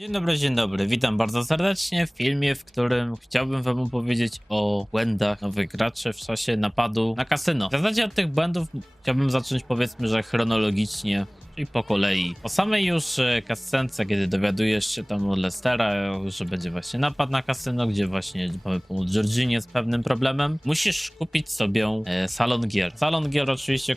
Dzień dobry, dzień dobry. Witam bardzo serdecznie w filmie, w którym chciałbym wam opowiedzieć o błędach nowych graczy w czasie napadu na kasyno. W zasadzie od tych błędów chciałbym zacząć powiedzmy, że chronologicznie, czyli po kolei. Po samej już e, kascence, kiedy dowiadujesz się tam od Lestera, że będzie właśnie napad na kasyno, gdzie właśnie mamy pomóc Georginie z pewnym problemem, musisz kupić sobie e, salon gier. Salon gier oczywiście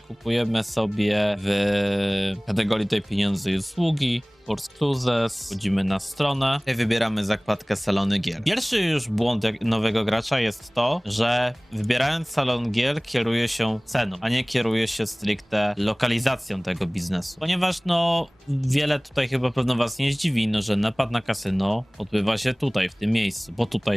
kupujemy sobie w kategorii tej pieniądze i usługi. Force Cruises, wchodzimy na stronę i wybieramy zakładkę salony gier. Pierwszy już błąd nowego gracza jest to, że wybierając salon gier kieruje się ceną, a nie kieruje się stricte lokalizacją tego biznesu. Ponieważ no wiele tutaj chyba pewno was nie zdziwi, no że napad na kasyno odbywa się tutaj, w tym miejscu, bo tutaj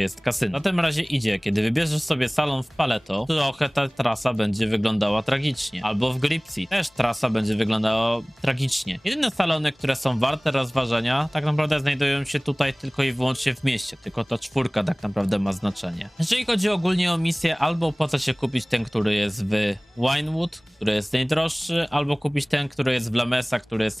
jest kasyno. Na tym razie idzie, kiedy wybierzesz sobie salon w Paleto, trochę ta trasa będzie wyglądała tragicznie. Albo w Gripsy też trasa będzie wyglądała tragicznie. Jedyne salony, które są warte rozważenia, tak naprawdę znajdują się tutaj tylko i wyłącznie w mieście. Tylko ta czwórka tak naprawdę ma znaczenie. Jeżeli chodzi ogólnie o misję, albo opłaca się kupić ten, który jest w Winewood, który jest najdroższy, albo kupić ten, który jest w Lamesa, który jest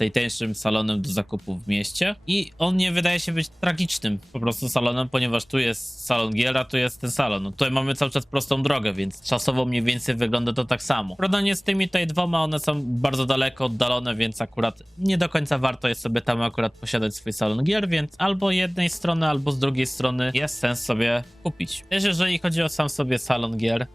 najtańszym salonem do zakupu w mieście. I on nie wydaje się być tragicznym po prostu salonem, ponieważ tu jest salon gier, tu jest ten salon. No, tutaj mamy cały czas prostą drogę, więc czasowo mniej więcej wygląda to tak samo. Prawda nie z tymi tutaj dwoma, one są bardzo daleko oddalone, więc akurat nie do końca warto jest sobie tam akurat posiadać swój salon gier, więc albo jednej strony, albo z drugiej strony jest sens sobie kupić. Też jeżeli chodzi o sam sobie salon gier,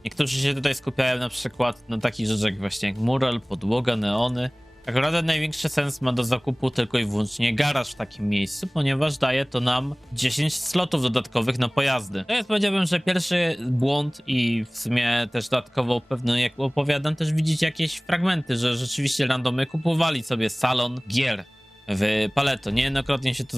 niektórzy się tutaj skupiają na przykład na takich rzeczach właśnie mural, podłoga, neony. Tak naprawdę największy sens ma do zakupu tylko i wyłącznie garaż w takim miejscu, ponieważ daje to nam 10 slotów dodatkowych na pojazdy. To jest powiedziałbym, że pierwszy błąd i w sumie też dodatkowo pewnie jak opowiadam też widzicie jakieś fragmenty, że rzeczywiście randomy kupowali sobie salon gier w Paleto. Niejednokrotnie się to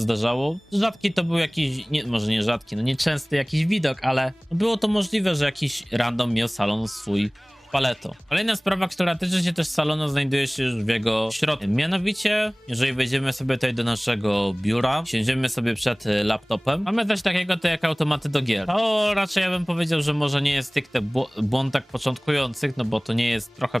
zdarzało. Rzadki to był jakiś, nie, może nie rzadki, no nieczęsty jakiś widok, ale było to możliwe, że jakiś random miał salon swój Paleto. Kolejna sprawa, która tyczy się też salonu, znajduje się już w jego środku. Mianowicie, jeżeli wejdziemy sobie tutaj do naszego biura, siędziemy sobie przed y, laptopem, mamy coś takiego to jak automaty do gier. To raczej ja bym powiedział, że może nie jest stricte bł- błąd tak początkujących, no bo to nie jest trochę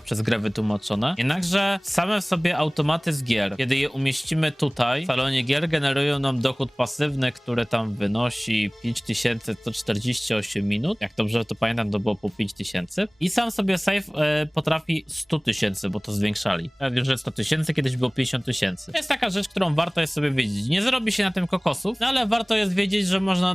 przez grę wytłumaczone. Jednakże same w sobie automaty z gier, kiedy je umieścimy tutaj, w salonie gier generują nam dochód pasywny, który tam wynosi 5148 minut. Jak dobrze to pamiętam, to było po 5000. I sam sobie save e, potrafi 100 tysięcy, bo to zwiększali. Teraz już jest 100 tysięcy, kiedyś było 50 tysięcy. To jest taka rzecz, którą warto jest sobie wiedzieć. Nie zrobi się na tym kokosów, no ale warto jest wiedzieć, że można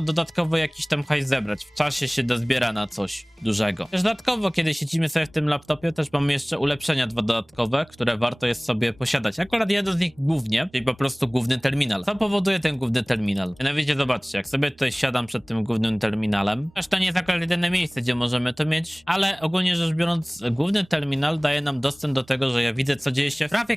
dodatkowo jakiś tam hajs zebrać. W czasie się dozbiera na coś dużego. Też dodatkowo, kiedy siedzimy sobie w tym laptopie, też mamy jeszcze ulepszenia dwa dodatkowe, które warto jest sobie posiadać. Akurat jedno z nich głównie, czyli po prostu główny terminal. Co powoduje ten główny terminal? Mianowicie zobaczcie, jak sobie tutaj siadam przed tym głównym terminalem, też to nie jest akurat jedyne miejsce, gdzie możemy to mieć, ale ogólnie rzecz biorąc, główny terminal daje nam dostęp do tego, że ja widzę, co dzieje się w prawie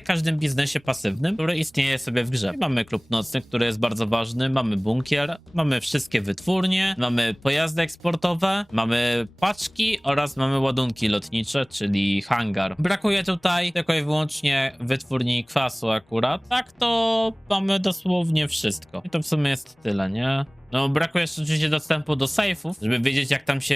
każdym biznesie pasywnym, który istnieje sobie w grze. Mamy klub nocny, który jest bardzo ważny, mamy bunkier, mamy wszystkie wytwórnie, mamy pojazdy eksportowe, mamy paczki oraz mamy ładunki lotnicze, czyli hangar. Brakuje tutaj tylko i wyłącznie wytwórni kwasu akurat. Tak to mamy dosłownie wszystko. I to w sumie jest tyle, nie? No, brakuje jeszcze oczywiście dostępu do sejfów, żeby wiedzieć, jak tam się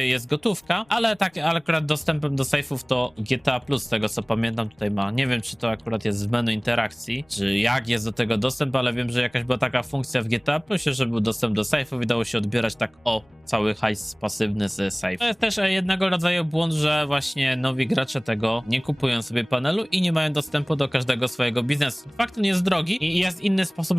jest gotówka, ale tak, ale akurat dostępem do sejfów to GTA Plus, z tego co pamiętam, tutaj ma. Nie wiem, czy to akurat jest w menu interakcji, czy jak jest do tego dostęp, ale wiem, że jakaś była taka funkcja w GTA Plusie, że był dostęp do sejfów i dało się odbierać tak o cały hajs pasywny z sejf. To jest też e, jednego rodzaju błąd, że właśnie nowi gracze tego nie kupują sobie panelu i nie mają dostępu do każdego swojego biznesu. Fakt on jest drogi i jest inny sposób,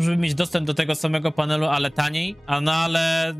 żeby mieć dostęp do tego samego panelu, ale taniej, a no ale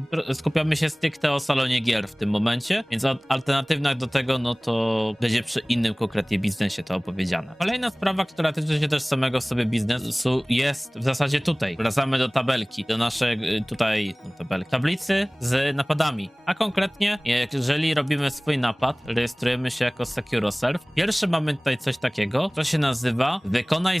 skupiamy się stricte o salonie gier w tym momencie, więc al- alternatywna do tego, no to będzie przy innym konkretnie biznesie to opowiedziane. Kolejna sprawa, która tyczy się też samego sobie biznesu jest w zasadzie tutaj. Wracamy do tabelki, do naszej y, tutaj no, tabelki, tablicy z napadami, a konkretnie jeżeli robimy swój napad, rejestrujemy się jako SecuroServe. Pierwszy mamy tutaj coś takiego, co się nazywa wykonaj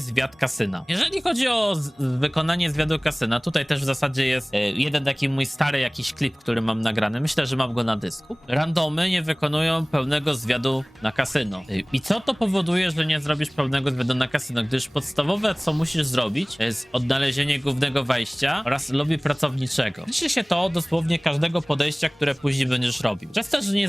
zwiat kasyna. Jeżeli chodzi o wykonanie zwiadu kasyna, tutaj też w zasadzie jest e, jeden taki taki mój stary jakiś klip, który mam nagrany. Myślę, że mam go na dysku. Randomy nie wykonują pełnego zwiadu na kasyno. I co to powoduje, że nie zrobisz pełnego zwiadu na kasyno? Gdyż podstawowe, co musisz zrobić, jest odnalezienie głównego wejścia oraz lobby pracowniczego. Liczy się to dosłownie każdego podejścia, które później będziesz robił. Przez to, że nie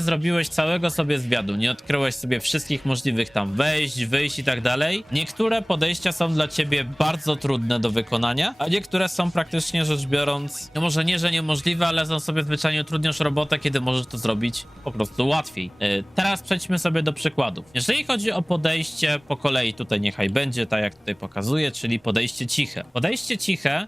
zrobiłeś całego sobie zwiadu, nie odkryłeś sobie wszystkich możliwych tam wejść, wyjść i tak dalej, niektóre podejścia są dla ciebie bardzo trudne do wykonania, a niektóre są praktycznie rzecz biorąc, no może nie, że niemożliwe, ale są sobie zwyczajnie utrudniasz robotę, kiedy możesz to zrobić po prostu łatwiej. Yy, teraz przejdźmy sobie do przykładów. Jeżeli chodzi o podejście po kolei, tutaj niechaj będzie, tak jak tutaj pokazuję, czyli podejście ciche. Podejście ciche,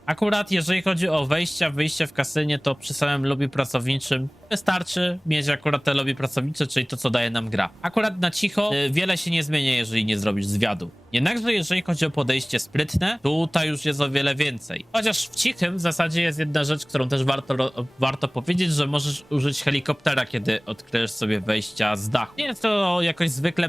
akurat jeżeli chodzi o wejścia, wyjście w kasynie, to przy samym lobby pracowniczym wystarczy mieć akurat te lobby pracownicze, czyli to, co daje nam gra. Akurat na cicho y, wiele się nie zmienia, jeżeli nie zrobisz zwiadu. Jednakże jeżeli chodzi o podejście sprytne, tutaj już jest o wiele więcej. Chociaż w cichym w zasadzie jest jedna rzecz, którą też warto, warto powiedzieć, że możesz użyć helikoptera, kiedy odkryjesz sobie wejścia z dachu. Nie jest to jakoś zwykle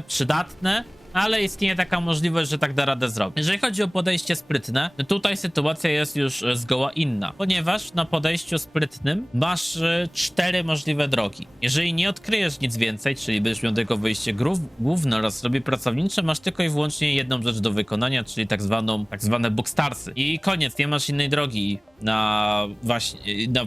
przydatne, ale istnieje taka możliwość, że tak da radę zrobić. Jeżeli chodzi o podejście sprytne, tutaj sytuacja jest już zgoła inna, ponieważ na podejściu sprytnym masz e, cztery możliwe drogi. Jeżeli nie odkryjesz nic więcej, czyli będziesz miał tylko wyjście główne oraz robi pracownicze, masz tylko i wyłącznie jedną rzecz do wykonania, czyli tak zwaną, tak zwane bookstarsy. I koniec, nie masz innej drogi na właśnie, na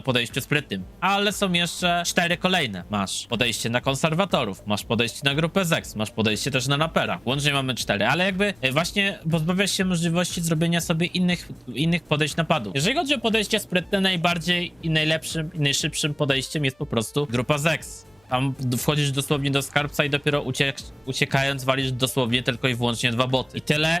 podejściu sprytnym. Ale są jeszcze cztery kolejne. Masz podejście na konserwatorów, masz podejście na grupę ZEX, masz podejście też na napera. Łącznie mamy cztery, ale jakby e, właśnie pozbawiasz się możliwości zrobienia sobie innych, innych podejść napadu. Jeżeli chodzi o podejście sprytne, najbardziej i najlepszym i najszybszym podejściem jest po prostu grupa ZEX. Tam wchodzisz dosłownie do skarbca i dopiero uciek uciekając walisz dosłownie tylko i wyłącznie dwa boty. I tyle,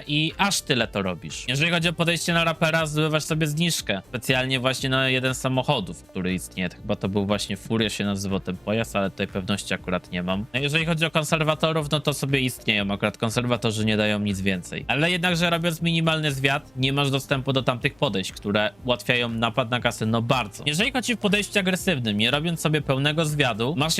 i aż tyle to robisz. Jeżeli chodzi o podejście na rapera, zdobywasz sobie zniżkę. Specjalnie właśnie na jeden z samochodów, który istnieje. Chyba to był właśnie Furia się nazywał ten pojazd, ale tutaj pewności akurat nie mam. No jeżeli chodzi o konserwatorów, no to sobie istnieją. Akurat konserwatorzy nie dają nic więcej. Ale jednakże robiąc minimalny zwiat, nie masz dostępu do tamtych podejść, które ułatwiają napad na kasyno bardzo. Jeżeli chodzi o podejście agresywnym, nie robiąc sobie pełnego zwiadu, masz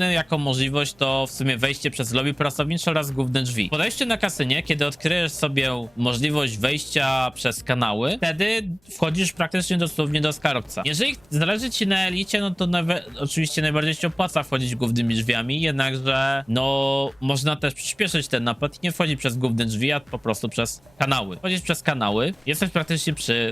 jaką możliwość to w sumie wejście przez lobby pracownicze oraz główne drzwi. Podejście na kasynie, kiedy odkryjesz sobie możliwość wejścia przez kanały, wtedy wchodzisz praktycznie dosłownie do skarbca. Jeżeli zależy ci na elicie, no to nawe- oczywiście najbardziej się opłaca wchodzić głównymi drzwiami, jednakże no można też przyspieszyć ten napad i nie wchodzić przez główne drzwi, a po prostu przez kanały. Wchodzisz przez kanały, jesteś praktycznie przy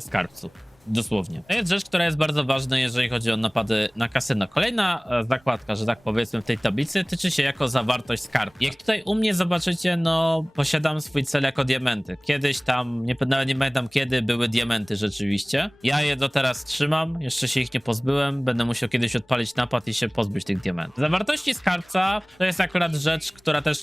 skarbcu. Dosłownie. To jest rzecz, która jest bardzo ważna, jeżeli chodzi o napady na kasyno. Kolejna e, zakładka, że tak powiedzmy, w tej tablicy tyczy się jako zawartość skarb. Jak tutaj u mnie zobaczycie, no posiadam swój cel jako diamenty. Kiedyś tam, nie, nawet nie pamiętam kiedy, były diamenty rzeczywiście. Ja je do teraz trzymam, jeszcze się ich nie pozbyłem. Będę musiał kiedyś odpalić napad i się pozbyć tych diamentów. Zawartości skarbca to jest akurat rzecz, która też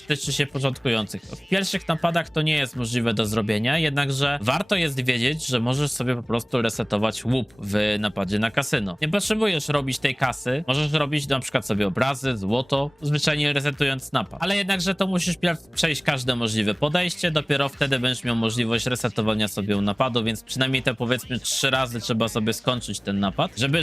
tyczy się początkujących. W pierwszych napadach to nie jest możliwe do zrobienia, jednakże warto jest wiedzieć, że możesz sobie po prostu resetować łup w napadzie na kasyno. Nie potrzebujesz robić tej kasy, możesz robić na przykład sobie obrazy, złoto, zwyczajnie resetując napad. Ale jednakże to musisz przejść każde możliwe podejście, dopiero wtedy będziesz miał możliwość resetowania sobie napadu, więc przynajmniej te powiedzmy trzy razy trzeba sobie skończyć ten napad, żeby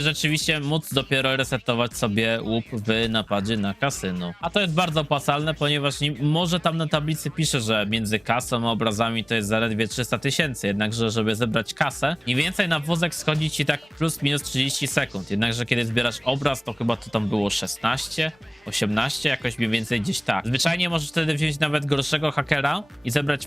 rzeczywiście móc dopiero resetować sobie łup w napadzie na kasyno. A to jest bardzo opłacalne, ponieważ nie, może tam na tablicy pisze, że między kasą a obrazami to jest zaledwie 300 tysięcy, jednakże żeby zebrać kasę, mniej więcej na wózek schodzi ci tak plus minus 30 sekund, jednakże kiedy zbierasz obraz, to chyba to tam było 16, 18, jakoś mniej więcej gdzieś tak. Zwyczajnie możesz wtedy wziąć nawet gorszego hakera i zebrać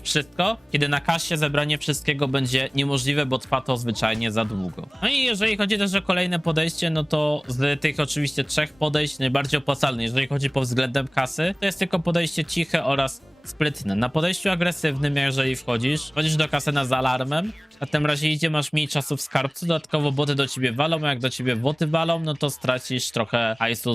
wszystko, kiedy na kasie zebranie wszystkiego będzie niemożliwe, bo trwa to zwyczajnie za długo. No i jeżeli chodzi też o kolejne podejście, no to z tych oczywiście trzech podejść najbardziej opłacalne, jeżeli chodzi pod względem kasy, to jest tylko podejście ciche oraz sprytne. Na podejściu agresywnym, jeżeli wchodzisz, wchodzisz do kasyna z alarmem, a w tym razie idzie, masz mniej czasu w skarbcu, dodatkowo boty do ciebie walą, a jak do ciebie boty walą, no to stracisz trochę hajsu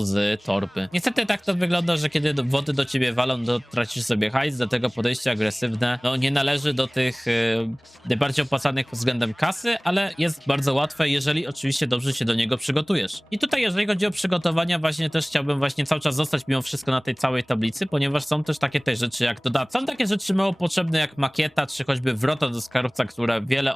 z torby. Niestety tak to wygląda, że kiedy wody do ciebie walą, to tracisz sobie hajs, dlatego podejście agresywne, no nie należy do tych y, najbardziej opłacanych pod względem kasy, ale jest bardzo łatwe, jeżeli oczywiście dobrze się do niego przygotujesz. I tutaj, jeżeli chodzi o przygotowania, właśnie też chciałbym właśnie cały czas zostać mimo wszystko na tej całej tablicy, ponieważ są też takie te rzeczy jak dodatki. Są takie rzeczy mało potrzebne jak makieta, czy choćby wrota do skarbca, które wiele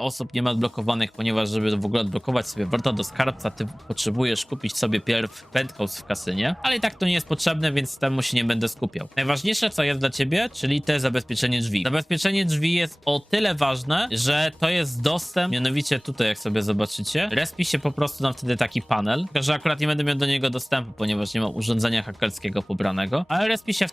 osób nie ma odblokowanych, ponieważ żeby w ogóle odblokować sobie wrota do skarbca, ty potrzebujesz kupić sobie pierw penthouse w kasynie, ale i tak to nie jest potrzebne, więc temu się nie będę skupiał. Najważniejsze, co jest dla ciebie, czyli te zabezpieczenie drzwi. Zabezpieczenie drzwi jest o tyle ważne, że to jest dostęp, mianowicie tutaj, jak sobie zobaczycie, respi się po prostu nam wtedy taki panel, tylko że akurat nie będę miał do niego dostępu, ponieważ nie mam urządzenia hakerskiego pobranego, ale respi się w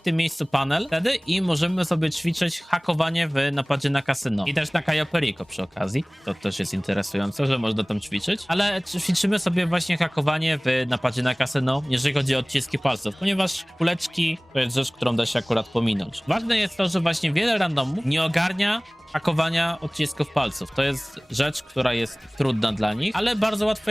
tym miejscu panel wtedy i możemy sobie ćwiczyć hakowanie w napadzie na kasyno. I też na Cayo Perico przy okazji. To też jest interesujące, że można tam ćwiczyć. Ale ćwiczymy sobie właśnie hakowanie w napadzie na kasyno, jeżeli chodzi o odciski palców, ponieważ kuleczki to jest rzecz, którą da się akurat pominąć. Ważne jest to, że właśnie wiele randomów nie ogarnia hakowania odcisków palców. To jest rzecz, która jest trudna dla nich, ale bardzo łatwo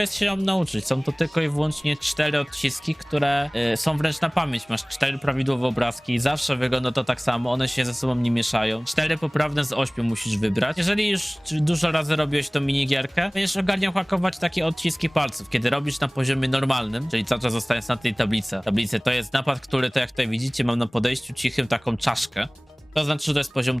jest się ją nauczyć. Są to tylko i wyłącznie cztery odciski, które y, są wręcz na pamięć. Masz cztery prawidłowe obrazki, zawsze wygląda to tak samo, one się ze sobą nie mieszają. Cztery poprawne z ośmiu musisz wybrać. Jeżeli już dużo razy robiłeś tą minigierkę, będziesz ogarniał hakować takie odciski palców. Kiedy robisz na poziomie normalnym, czyli cały czas zostając na tej tablicy. Tablicy to jest napad, który, to jak tutaj widzicie, mam na podejściu cichym taką czaszkę. To znaczy, że to jest poziom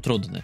trudny.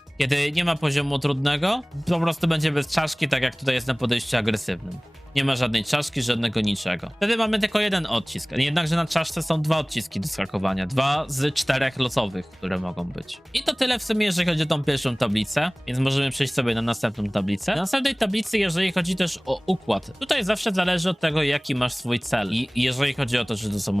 Kiedy nie ma poziomu trudnego, po prostu będzie bez czaszki, tak jak tutaj jest na podejściu agresywnym. Nie ma żadnej czaszki, żadnego niczego. Wtedy mamy tylko jeden odcisk. Jednakże na czaszce są dwa odciski do skakowania. Dwa z czterech losowych, które mogą być. I to tyle w sumie, jeżeli chodzi o tą pierwszą tablicę, więc możemy przejść sobie na następną tablicę. Na następnej tablicy, jeżeli chodzi też o układ, tutaj zawsze zależy od tego, jaki masz swój cel. I jeżeli chodzi o to, czy to są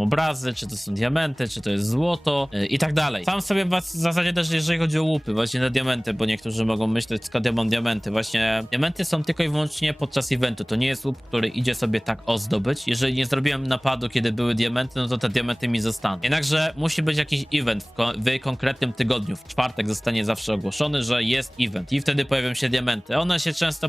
obrazy, czy to są diamenty, czy to jest złoto yy, i tak dalej. Sam sobie w zasadzie też, jeżeli chodzi o łupy, właśnie na diamenty, bo niektórzy mogą myśleć, ja mam diamenty. Właśnie diamenty są tylko i wyłącznie podczas eventu. To nie jest łup, który idzie sobie tak ozdobyć. Jeżeli nie zrobiłem napadu, kiedy były diamenty, no to te diamenty mi zostaną. Jednakże musi być jakiś event w, ko w konkretnym tygodniu. W czwartek zostanie zawsze ogłoszony, że jest event i wtedy pojawią się diamenty. One się często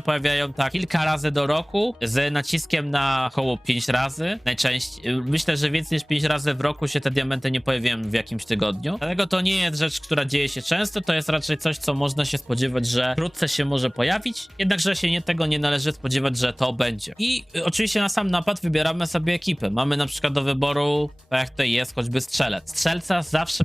pojawiają tak kilka razy do roku z naciskiem na około 5 razy. Najczęściej. Myślę, że więcej niż 5 razy w roku się te diamenty nie pojawiają w jakimś tygodniu. Dlatego to nie jest rzecz, która dzieje się często. To jest raczej coś, co można się spodziewać, że wkrótce się może pojawić. Jednakże się nie tego nie należy spodziewać, że to będzie. I y, oczywiście na sam napad wybieramy sobie ekipę. Mamy na przykład do wyboru, tak jak tutaj jest, choćby strzelec. Strzelca zawsze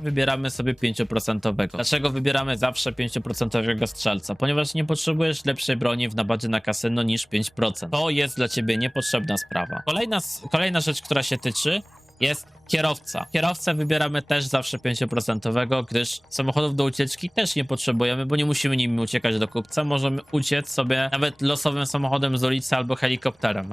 wybieramy sobie 5%. Dlaczego wybieramy zawsze 5% strzelca? Ponieważ nie potrzebujesz lepszej broni w napadzie na kasyno niż 5%. To jest dla ciebie niepotrzebna sprawa. Kolejna, kolejna rzecz, która się tyczy, jest kierowca. Kierowcę wybieramy też zawsze 5%, gdyż samochodów do ucieczki też nie potrzebujemy, bo nie musimy nimi uciekać do kupca. Możemy uciec sobie nawet losowym samochodem z ulicy albo helikopterem,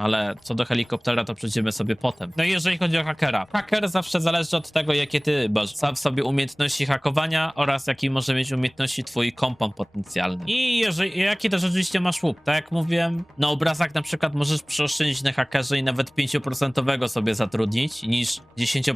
ale co do helikoptera to przejdziemy sobie potem. No i jeżeli chodzi o hakera. Haker zawsze zależy od tego, jakie ty masz sam sobie umiejętności hakowania oraz jaki może mieć umiejętności twój kompan potencjalny. I jeżeli, jaki też oczywiście masz łup. Tak jak mówiłem, na obrazach na przykład możesz przeoszczędzić na hakerze i nawet 5% sobie zatrudnić niż 10%,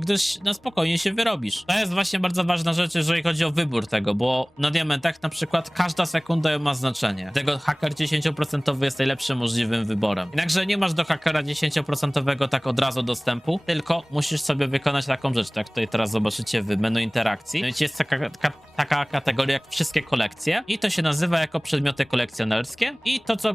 gdyż na spokojnie się wyrobisz. To jest właśnie bardzo ważna rzecz, jeżeli chodzi o wybór tego, bo na diamentach na przykład każda sekunda ma znaczenie. Tego haker 10% jest najlepszym możliwym wyborem. Jednakże nie masz do hakera 10% tak od razu dostępu, tylko musisz sobie wykonać taką rzecz, tak tutaj teraz zobaczycie w menu interakcji. Więc jest taka, taka, taka kategoria jak wszystkie kolekcje i to się nazywa jako przedmioty kolekcjonerskie i to, co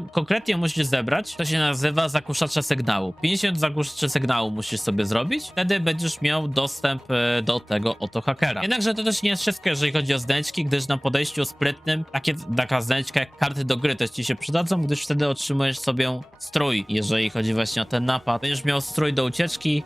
konkretnie musisz zebrać, to się nazywa zakuszacze sygnału. 50 zakuszaczy sygnału musisz sobie zrobić, wtedy będziesz miał dostęp e, do tego oto hakera. Jednakże to też nie jest wszystko, jeżeli chodzi o znajdźki, gdyż na podejściu sprytnym takie, taka znajdźka jak karty do gry też ci się przydadzą, gdyż wtedy otrzymujesz sobie strój, jeżeli chodzi właśnie o ten napad. Będziesz miał strój do ucieczki,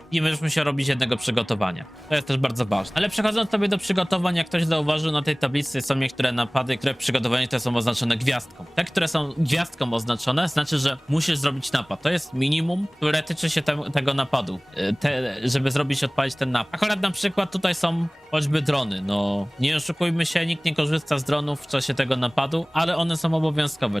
nie będziesz musiał robić jednego przygotowania. To jest też bardzo ważne. Ale przechodząc sobie do przygotowań, jak ktoś zauważył, na tej tablicy są niektóre napady, które przygotowania które są oznaczone gwiazdką. Te, które są gwiazdką oznaczone, znaczy, że musisz zrobić napad. To jest minimum, które tyczy się te, tego napadu, yy, te, żeby zrobić, odpalić ten napad. Akurat na przykład tutaj są choćby drony. No, nie oszukujmy się, nikt nie korzysta z dronów w czasie tego napadu, ale one są obowiązkowe.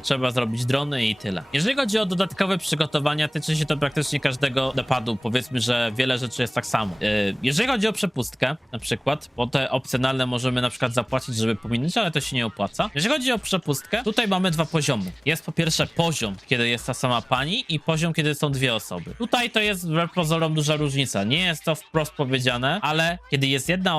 Trzeba zrobić drony i tyle. Jeżeli chodzi o dodatkowe przygotowania, tyczy się to praktycznie każdego napadu. Powiedzmy, że wiele rzeczy jest tak samo. Yy, jeżeli chodzi o przepustkę, na przykład, bo te opcjonalne możemy na przykład zapłacić, żeby pominąć, ale to się nie opłaca. Jeżeli chodzi o przepustkę, tutaj mamy dwa poziomy. Jest po pierwsze poziom, kiedy jest ta sama pani i poziom, kiedy są dwie osoby. Tutaj to jest wbrew pozorom duża różnica. Nie jest to wprost powiedziane, ale kiedy jest jedna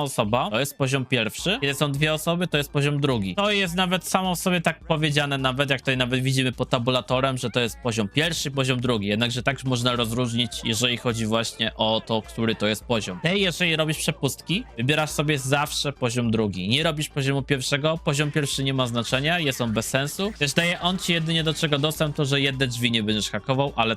osoba, osoba, to jest poziom pierwszy. Kiedy są dwie osoby, to jest poziom drugi. To jest nawet samo w sobie tak powiedziane, nawet jak tutaj nawet widzimy pod tabulatorem, że to jest poziom pierwszy, poziom drugi. Jednakże tak można rozróżnić, jeżeli chodzi właśnie o to, który to jest poziom. Ty, jeżeli robisz przepustki, wybierasz sobie zawsze poziom drugi. Nie robisz poziomu pierwszego, poziom pierwszy nie ma znaczenia, jest on bez sensu. Też daje on ci jedynie do czego dostęp, to że jedne drzwi nie będziesz hakował, ale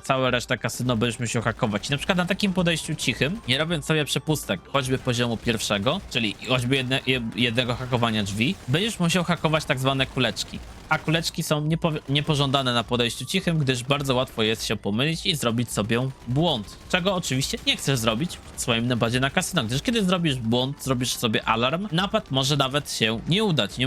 całe reszta kasyno będziesz musiał hakować. I na przykład na takim podejściu cichym, nie robiąc sobie przepustek, choćby poziomu pierwszego, czyli choćby jedne, je- jednego hakowania drzwi, będziesz musiał hakować tak zwane kuleczki. A kuleczki są niepo, niepożądane na podejściu cichym, gdyż bardzo łatwo jest się pomylić i zrobić sobie błąd. Czego oczywiście nie chcesz zrobić w swoim napadzie na kasyno, gdyż kiedy zrobisz błąd, zrobisz sobie alarm, napad może nawet się nie udać. Nie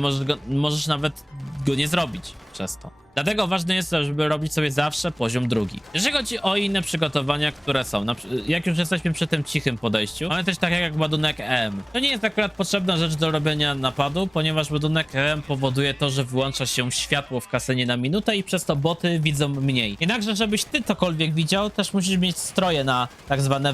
możesz, go, możesz nawet go nie zrobić przez to. Dlatego ważne jest, żeby robić sobie zawsze poziom drugi. Jeżeli chodzi o inne przygotowania, które są, jak już jesteśmy przy tym cichym podejściu, mamy też takie jak ładunek EM. To nie jest akurat potrzebna rzecz do robienia napadu, ponieważ ładunek EM powoduje to, że wyłącza się światło w kasynie na minutę i przez to boty widzą mniej. Jednakże, żebyś ty cokolwiek widział, też musisz mieć stroje na tak zwane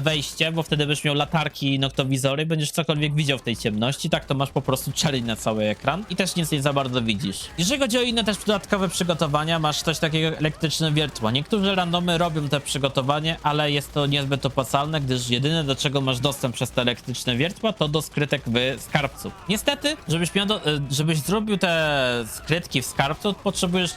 wejście, bo wtedy będziesz miał latarki i noktowizory będziesz cokolwiek widział w tej ciemności. Tak to masz po prostu czerń na cały ekran i też nic nie za bardzo widzisz. Jeżeli chodzi o inne też dodatkowe przygotowania, masz coś takiego elektryczne wiertła. Niektórzy randomy robią te przygotowanie, ale jest to niezbyt opłacalne, gdyż jedyne do czego masz dostęp przez te elektryczne wiertła to do skrytek w skarbcu. Niestety, żebyś, miał do, e, żebyś zrobił te skrytki w skarbcu, potrzebujesz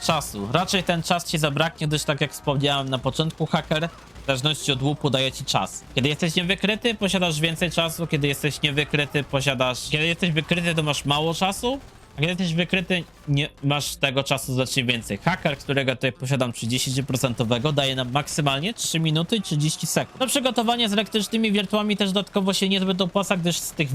czasu. Raczej ten czas ci zabraknie, gdyż tak jak wspomniałem na początku, haker w zależności od łupu daje ci czas. Kiedy jesteś niewykryty, posiadasz więcej czasu, kiedy jesteś niewykryty, posiadasz... Kiedy jesteś wykryty, to masz mało czasu, kiedy jesteś wykryty, nie masz tego czasu znacznie więcej. Hacker, którego tutaj posiadam 30% daje nam maksymalnie 3 minuty i 30 sekund. No przygotowanie z elektrycznymi wiertłami też dodatkowo się niezbyt opłaca, gdyż z tych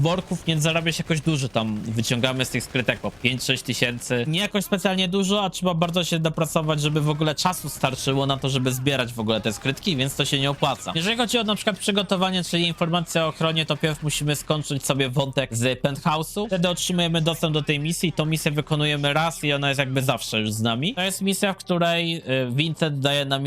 worków nie zarabia jakoś dużo. Tam wyciągamy z tych skrytek po 5-6 tysięcy. Nie jakoś specjalnie dużo, a trzeba bardzo się dopracować, żeby w ogóle czasu starczyło na to, żeby zbierać w ogóle te skrytki, więc to się nie opłaca. Jeżeli chodzi o na przykład przygotowanie, czyli informacje o ochronie, to pierw musimy skończyć sobie wątek z penthouse'u. Wtedy otrzymujemy dostęp do tej misji. Tą misję wykonujemy raz i ona jest jakby zawsze już z nami. To jest misja, w której y, Vincent daje nam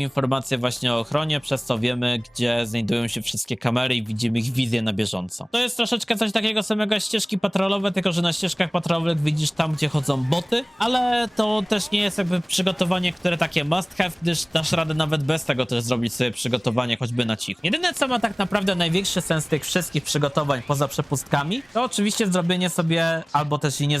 informacje właśnie o ochronie, przez co wiemy, gdzie znajdują się wszystkie kamery i widzimy ich wizję na bieżąco. To jest troszeczkę coś takiego samego jak ścieżki patrolowe, tylko że na ścieżkach patrolowych widzisz tam, gdzie chodzą boty, ale to też nie jest jakby przygotowanie, które takie must have, gdyż dasz radę nawet bez tego też zrobić sobie przygotowanie choćby na cicho. Jedyne, co ma tak naprawdę największy sens tych wszystkich przygotowań poza przepustkami, to oczywiście zrobienie sobie, albo też i nie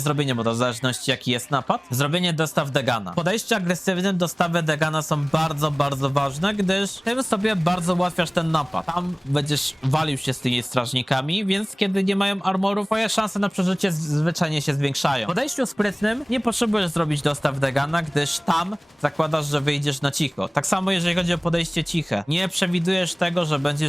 zrobienie, bo to zależności jaki jest napad, zrobienie dostaw degana. Podejście agresywne, dostawy degana są bardzo, bardzo ważne, gdyż tym sobie bardzo ułatwiasz ten napad. Tam będziesz walił się z tymi strażnikami, więc kiedy nie mają armorów, twoje szanse na przeżycie zwyczajnie się zwiększają. W podejściu sprytnym nie potrzebujesz zrobić dostaw degana, gdyż tam zakładasz, że wyjdziesz na cicho. Tak samo jeżeli chodzi o podejście ciche. Nie przewidujesz tego, że będzie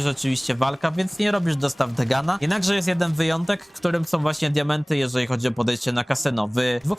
rzeczywiście walka, więc nie robisz dostaw degana. Jednakże jest jeden wyjątek, którym są właśnie diamenty, jeżeli chodzi o podejście na kasyno. W dwóch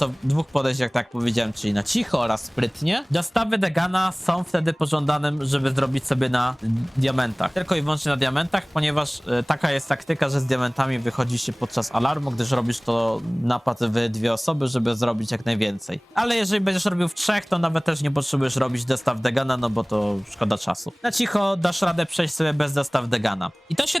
dwóch tak jak powiedziałem, czyli na cicho oraz sprytnie, dostawy degana są wtedy pożądanym, żeby zrobić sobie na diamentach. Tylko i wyłącznie na diamentach, ponieważ e, taka jest taktyka, że z diamentami wychodzi się podczas alarmu, gdyż robisz to napad w dwie osoby, żeby zrobić jak najwięcej. Ale jeżeli będziesz robił w trzech, to nawet też nie potrzebujesz robić dostaw degana, no bo to szkoda czasu. Na cicho dasz radę przejść sobie bez dostaw degana. I to się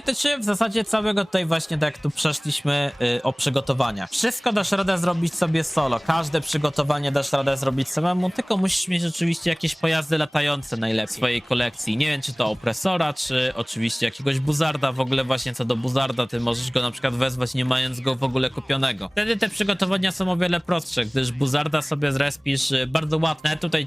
tyczy w zasadzie całego tutaj właśnie, tak jak tu przeszliśmy y, o przygotowaniach. Wszystko dasz radę zrobić sobie solo. Każde przygotowanie dasz radę zrobić samemu, tylko musisz mieć oczywiście jakieś pojazdy latające najlepiej w swojej kolekcji. Nie wiem, czy to opresora, czy oczywiście jakiegoś buzarda. W ogóle właśnie co do buzarda, ty możesz go na przykład wezwać, nie mając go w ogóle kupionego. Wtedy te przygotowania są o wiele prostsze, gdyż buzarda sobie zrespisz y, bardzo łatwo. Nawet tutaj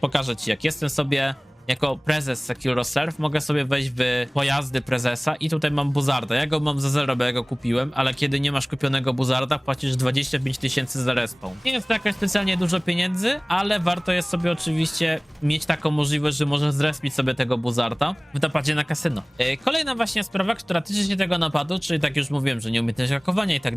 pokażę ci, jak jestem sobie jako prezes SecuroServe mogę sobie wejść w pojazdy prezesa i tutaj mam buzarda. Ja go mam za zero, bo ja go kupiłem, ale kiedy nie masz kupionego buzarda, płacisz 25 tysięcy za respawn. Nie jest to jakaś specjalnie dużo pieniędzy, ale warto jest sobie oczywiście mieć taką możliwość, że możesz zrespić sobie tego buzarda w napadzie na kasyno. Yy, Kolejna właśnie sprawa, która tyczy się tego napadu, czyli tak już mówiłem, że nieumiejętność hakowania i tak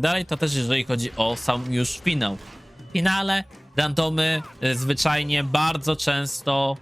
dalej, to też jeżeli chodzi o sam już finał. W finale randomy y, zwyczajnie bardzo często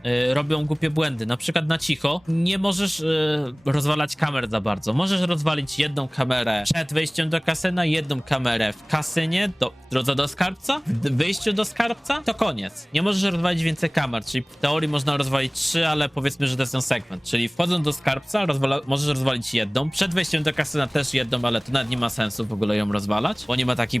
robią głupie błędy. Na przykład na cicho nie możesz y, rozwalać kamer za bardzo. Możesz rozwalić jedną kamerę przed wejściem do kasyna, jedną kamerę w kasynie, do, w drodze do skarbca, w wyjściu do skarbca, to koniec. Nie możesz rozwalić więcej kamer, czyli w teorii można rozwalić trzy, ale powiedzmy, że to jest ten segment. Czyli wchodząc do skarbca, rozwala, możesz rozwalić jedną, przed wejściem do kasyna też jedną, ale to nawet nie ma sensu w ogóle ją rozwalać, bo nie ma takiej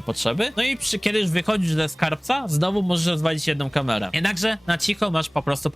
potrzeby. No i przy, kiedy już wychodzisz ze skarbca, znowu możesz rozwalić jedną kamerę. Jednakże na cicho masz po prostu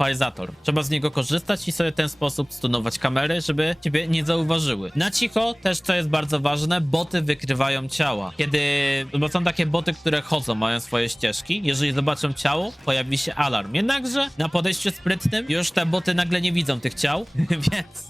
Trzeba z niego korzystać i sobie w ten sposób stunować kamery, żeby ciebie nie zauważyły. Na cicho też, co jest bardzo ważne, boty wykrywają ciała. Kiedy, bo są takie boty, które chodzą, mają swoje ścieżki. Jeżeli zobaczą ciało, pojawi się alarm. Jednakże na podejściu sprytnym już te boty nagle nie widzą tych ciał, więc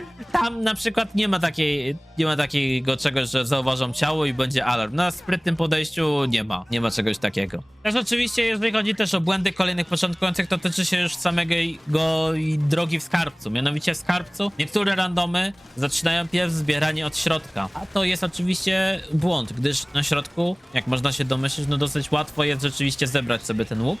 tam na przykład nie ma takiej, nie ma takiego czegoś, że zauważą ciało i będzie alarm. Na sprytnym podejściu nie ma, nie ma czegoś takiego. Też oczywiście, jeżeli chodzi też o błędy kolejnych początkujących, to tyczy się już samego go i drogi w skarbcu. Mianowicie w skarbcu niektóre randomy zaczynają pierw zbieranie od środka. A to jest oczywiście błąd, gdyż na środku, jak można się domyślić, no dosyć łatwo jest rzeczywiście zebrać sobie ten łuk.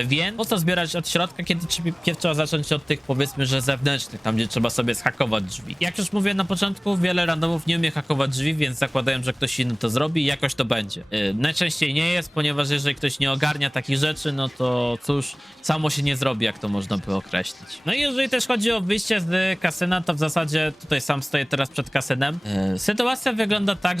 Więc po co zbierać od środka, kiedy pierw trzeba zacząć od tych powiedzmy, że zewnętrznych, tam gdzie trzeba sobie zhakować drzwi. Jak już mówię na początku, wiele randomów nie umie hakować drzwi, więc zakładają, że ktoś inny to zrobi i jakoś to będzie. Yy, najczęściej nie jest, ponieważ jeżeli ktoś nie ogarnia takich rzeczy, no to cóż, samo się nie zrobi, jak to można by określić. No i jeżeli też chodzi o wyjście z kasyna, to w zasadzie tutaj sam stoję teraz przed kasynem. Yy, sytuacja wygląda tak,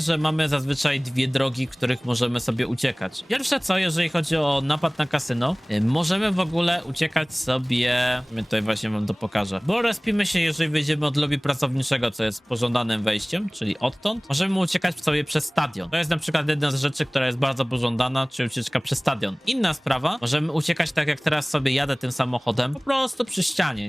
że mamy zazwyczaj dwie drogi, których możemy sobie uciekać. Pierwsze co, jeżeli chodzi o napad na kasyno, yy, możemy w ogóle uciekać sobie, my tutaj właśnie wam to pokażę, bo respimy się, jeżeli wyjdziemy od lobby pracowniczego, co jest pożądanym wejściem, czyli odtąd, możemy uciekać sobie przez stadion. To jest na przykład jedna z rzeczy, która jest bardzo pożądana, czyli ucieczka przez stadion. Inna sprawa, możemy uciekać tak jak teraz sobie jadę tym samochodem, po prostu przy ścianie,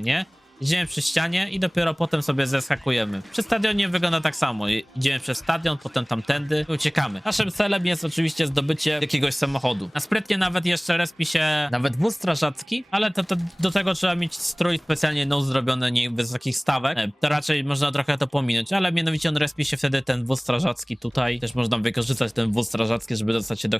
nie? Idziemy przy ścianie i dopiero potem sobie zeskakujemy. Przy stadionie wygląda tak samo. Idziemy przez stadion, potem tamtędy i uciekamy. Naszym celem jest oczywiście zdobycie jakiegoś samochodu. Na sprytnie nawet jeszcze respi się nawet wóz strażacki, ale to, to, do tego trzeba mieć strój specjalnie no zrobiony nie wysokich stawek. E, To raczej można trochę to pominąć, ale mianowicie on respi się wtedy ten wóz strażacki tutaj. Też można wykorzystać ten wóz strażacki, żeby dostać się do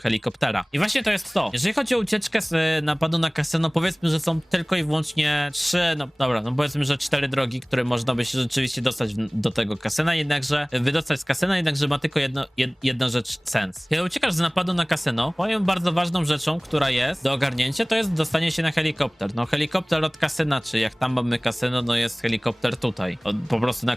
helikoptera. I właśnie to jest to. Jeżeli chodzi o ucieczkę z e, napadu na kasyno, powiedzmy, że są tylko i wyłącznie trzy, no dobra, no powiedzmy, że cztery drogi, które można by się rzeczywiście dostać do tego kasyna, jednakże wydostać z kasyna, jednakże ma tylko jedno, jed, jedna rzecz sens. Kiedy uciekasz z napadu na kasyno, powiem bardzo ważną rzeczą, która jest do ogarnięcia, to jest dostanie się na helikopter. No helikopter od kasyna, czy jak tam mamy kasyno, no jest helikopter tutaj, po prostu na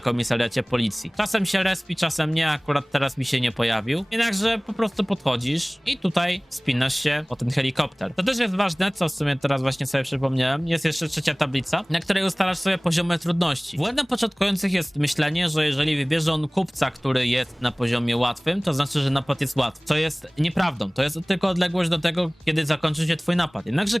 komisariacie policji. Czasem się respi, czasem nie, akurat teraz mi się nie pojawił. Jednakże po prostu podchodzisz i tutaj spinasz się o ten helikopter. To też jest ważne, co w sumie teraz właśnie sobie przypomniałem. Jest jeszcze trzecia tablica, na której ustalasz sobie poziomy trudności. Błędem początkujących jest myślenie, że jeżeli wybierze on kupca, który jest na poziomie łatwym, to znaczy, że napad jest łatwy. Co jest nieprawdą. To jest tylko odległość do tego, kiedy zakończy się twój napad. Jednakże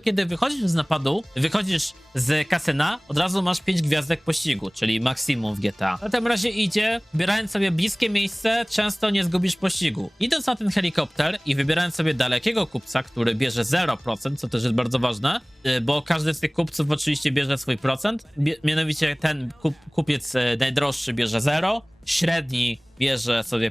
kiedy wychodzisz z napadu, wychodzisz z kasyna, od razu masz 5 gwiazdek pościgu, czyli maksimum w GTA. W tym razie idzie, wybierając sobie bliskie miejsce, często nie zgubisz pościgu. Idąc na ten helikopter i wybierając sobie dalekiego kupca, który bierze 0%, co też jest bardzo ważne, y, bo każdy z tych kupców oczywiście bierze swój procent. Mianowicie ten kup, kupiec y, najdroższy bierze 0, średni bierze sobie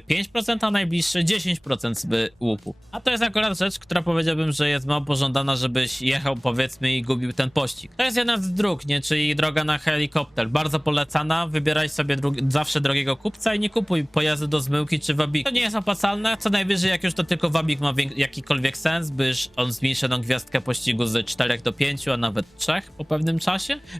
5%, a najbliższy 10% z łuku. A to jest akurat rzecz, która powiedziałbym, że jest mało pożądana, żebyś jechał powiedzmy i gubił ten pościg. To jest jedna z dróg, nie? Czyli droga na helikopter. Bardzo polecana. Wybieraj sobie zawsze drogiego kupca i nie kupuj pojazdu do zmyłki czy wabiku. To nie jest opłacalne. Co najwyżej, jak już to tylko wabik ma wiek- jakikolwiek sens, byś on zmniejszył tą gwiazdkę pościgu z 4 do 5, a nawet 3 po pewnym czasie.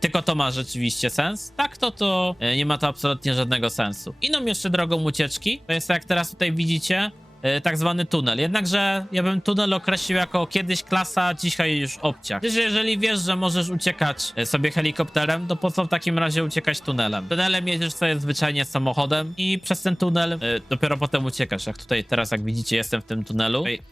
Tylko to ma rzeczywiście sens. Tak to to e, nie ma to absolutnie żadnego sensu. Inną jeszcze drogą ucieczki, to jest jak teraz tutaj widzicie, e, tak zwany tunel. Jednakże ja bym tunel określił jako kiedyś klasa, dzisiaj już obciach. Gdyż jeżeli wiesz, że możesz uciekać e, sobie helikopterem, to po co w takim razie uciekać tunelem? Tunelem jedziesz sobie zwyczajnie samochodem i przez ten tunel e, dopiero potem uciekasz. Jak tutaj teraz, jak widzicie, jestem w tym tunelu. Tutaj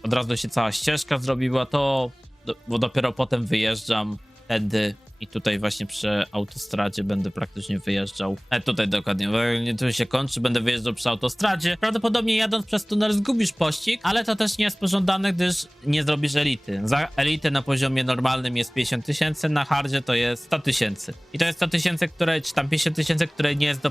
od razu się cała ścieżka zrobiła, to do, bo dopiero potem wyjeżdżam tędy i tutaj właśnie przy autostradzie będę praktycznie wyjeżdżał. E, tutaj dokładnie, nie tu się kończy, będę wyjeżdżał przy autostradzie. Prawdopodobnie jadąc przez tunel zgubisz pościg, ale to też nie jest pożądane, gdyż nie zrobisz elity. Za elitę na poziomie normalnym jest 50 tysięcy, na hardzie to jest 100 tysięcy. I to jest 100 tysięcy, które, czy tam 50 tysięcy, które nie jest do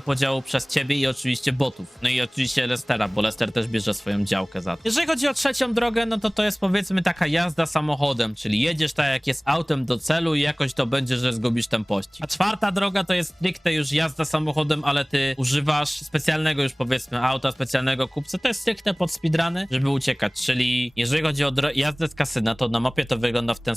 podziału przez ciebie i oczywiście botów. No i oczywiście Lestera, bo Lester też bierze swoją działkę za to. Jeżeli chodzi o trzecią drogę, no to to jest powiedzmy taka jazda samochodem, czyli jedziesz tak jak jest autem do celu i jakoś to będziesz że zgubisz ten pościg. A czwarta droga to jest stricte już jazda samochodem, ale ty używasz specjalnego już powiedzmy auta, specjalnego kupca. To jest stricte pod speedruny, żeby uciekać. Czyli jeżeli chodzi o jazdę z kasyna, to na mapie to wygląda w ten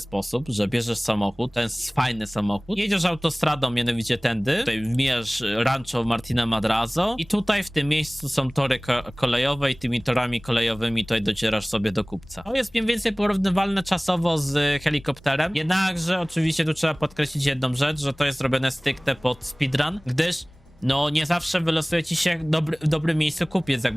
sposób, że bierzesz samochód, to jest fajny samochód, jedziesz autostradą, mianowicie tędy, tutaj wmijasz rancho Martina Madrazo i tutaj w tym miejscu są tory ko- kolejowe i tymi torami kolejowymi tutaj docierasz sobie do kupca. To jest mniej więcej porównywalne czasowo z helikopterem, jednakże oczywiście tu trzeba podkreślić jedną rzecz, że to jest robione stricte pod speedrun, gdyż no, nie zawsze wylosuje ci się dobry, w dobrym miejscu kupiec, jak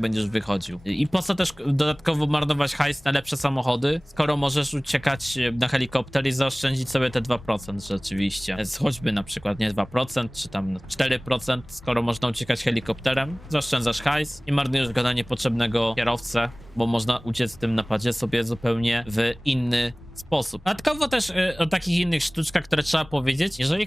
będziesz wychodził. I po co też dodatkowo marnować hajs na lepsze samochody, skoro możesz uciekać e, na helikopter i zaoszczędzić sobie te 2% rzeczywiście. Choćby na przykład nie 2%, czy tam 4%, skoro można uciekać helikopterem, zaoszczędzasz hajs i marnujesz go na niepotrzebnego kierowcę, bo można uciec w tym napadzie sobie zupełnie w inny sposób. Dodatkowo też y, o takich innych sztuczkach, które trzeba powiedzieć. Jeżeli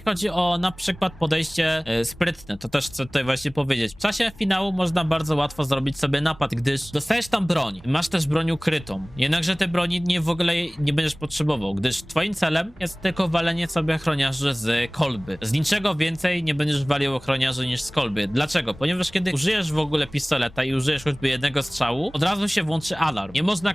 chodzi o na przykład podejście y, sprytne, to też chcę tutaj właśnie powiedzieć. W czasie finału można bardzo łatwo zrobić sobie napad, gdyż dostajesz tam broń. Masz też broń ukrytą. Jednakże tej broni nie w ogóle nie będziesz potrzebował, gdyż twoim celem jest tylko walenie sobie ochroniarzy z kolby. Z niczego więcej nie będziesz walił ochroniarzy niż z kolby. Dlaczego? Ponieważ kiedy użyjesz w ogóle pistoleta i użyjesz choćby jednego strzału, od razu się włączy alarm. Nie można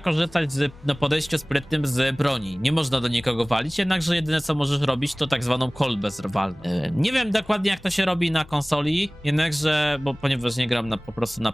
korzystać z, na podejściu sprytnym z broni. Nie można do nikogo walić, jednakże jedyne co możesz robić to tak zwaną kolbę zerwalną. E, nie wiem dokładnie jak to się robi na konsoli, jednakże, bo ponieważ nie gram na, po prostu na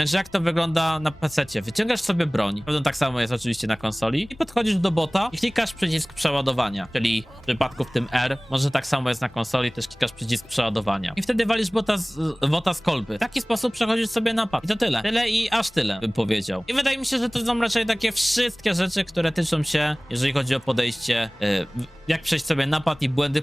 jednakże jak to wygląda na PC. Wyciągasz sobie broń, pewno tak samo jest oczywiście na konsoli i podchodzisz do bota i klikasz przycisk przeładowania, czyli w przypadku w tym R, może tak samo jest na konsoli, też klikasz przycisk przeładowania. I wtedy walisz bota z, bota z kolby. W taki sposób przechodzisz sobie napad. I to tyle. Tyle i aż tyle, bym powiedział. I wydaje mi się, że to są raczej takie wszystkie rzeczy, które tyczą się, jeżeli chodzi o podejście, y, jak przejść sobie napad i błędy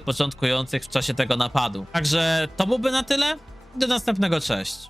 początkujących w czasie tego napadu. Także to byłby na tyle. Do następnego, cześć.